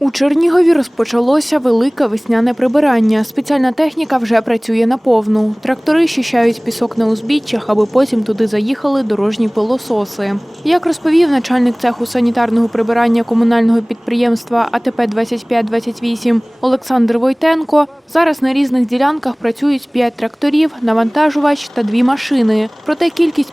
У Чернігові розпочалося велике весняне прибирання. Спеціальна техніка вже працює наповну. Трактори щищають пісок на узбіччях, аби потім туди заїхали дорожні пилососи. Як розповів начальник цеху санітарного прибирання комунального підприємства АТП 2528 Олександр Войтенко, зараз на різних ділянках працюють 5 тракторів, навантажувач та дві машини. Проте кількість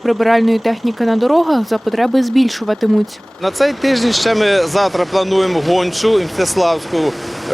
прибиральної техніки на дорогах за потреби збільшуватимуть. На цей тиждень ще ми завтра плануємо гончу Імстиславську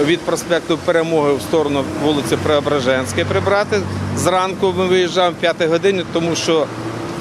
від проспекту Перемоги в сторону вулиці Преображенської прибрати. Зранку ми виїжджаємо в 5 годині, тому що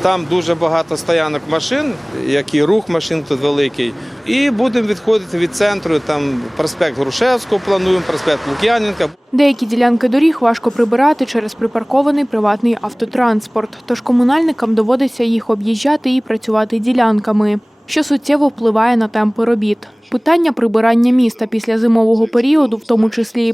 там дуже багато стоянок машин, як рух машин тут великий. І будемо відходити від центру. Там проспект Грушевського плануємо, проспект Лук'яненка. Деякі ділянки доріг важко прибирати через припаркований приватний автотранспорт, тож комунальникам доводиться їх об'їжджати і працювати ділянками, що суттєво впливає на темпи робіт. Питання прибирання міста після зимового періоду, в тому числі і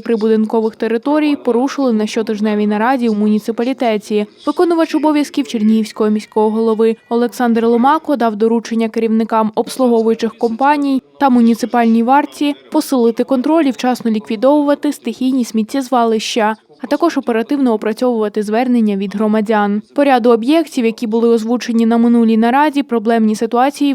прибудинкових територій, порушили на щотижневій нараді у муніципалітеті. Виконувач обов'язків Чернігівського міського голови Олександр Ломако дав доручення керівникам обслуговуючих компаній та муніципальній варті посилити контроль і вчасно ліквідовувати стихійні сміттєзвалища. А також оперативно опрацьовувати звернення від громадян. По ряду об'єктів, які були озвучені на минулій нараді, проблемні ситуації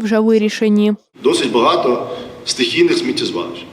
вже вирішені. Досить багато стихійних сміттєзвалищ.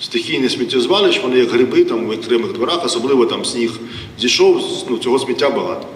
Стихійні сміттєзвалищ, вони як гриби там в окремих дворах, особливо там сніг зійшов, ну, цього сміття багато.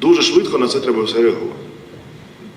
Дуже швидко на це треба все реагувати.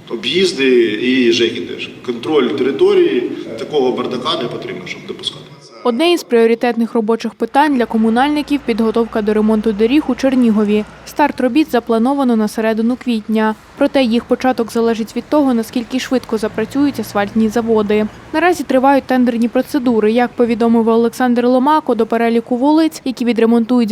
Об'їзди і ЖЕКи теж. Контроль території такого бардака не потрібно, щоб допускати. Одне із пріоритетних робочих питань для комунальників підготовка до ремонту доріг у Чернігові. Старт робіт заплановано на середину квітня. Проте їх початок залежить від того, наскільки швидко запрацюють асфальтні заводи. Наразі тривають тендерні процедури. Як повідомив Олександр Ломако, до переліку вулиць, які відремонтують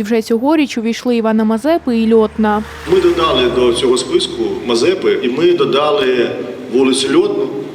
вже цьогоріч, увійшли Івана Мазепи і Льотна. Ми додали до цього списку Мазепи, і ми додали вулицю Льотну.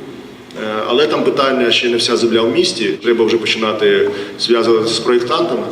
Е, Але там питання ще не вся земля в місті. Треба вже починати зв'язуватися з проєктантами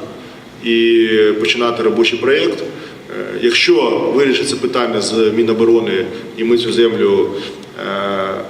і починати робочий проєкт. Е, Якщо вирішиться питання з Міноборони і ми цю землю е,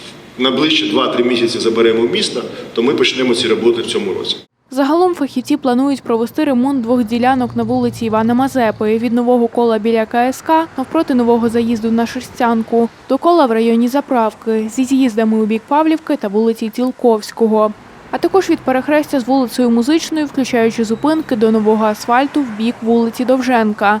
на ближче 2-3 місяці заберемо в місто, то ми почнемо ці роботи в цьому році. Загалом фахівці планують провести ремонт двох ділянок на вулиці Івана Мазепи від нового кола біля КСК навпроти нового заїзду на Шерстянку до кола в районі заправки зі з'їздами у бік Павлівки та вулиці Цілковського. А також від перехрестя з вулицею Музичною, включаючи зупинки до нового асфальту в бік вулиці Довженка.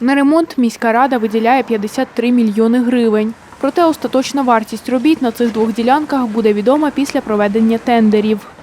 На ремонт міська рада виділяє 53 мільйони гривень. Проте остаточна вартість робіт на цих двох ділянках буде відома після проведення тендерів.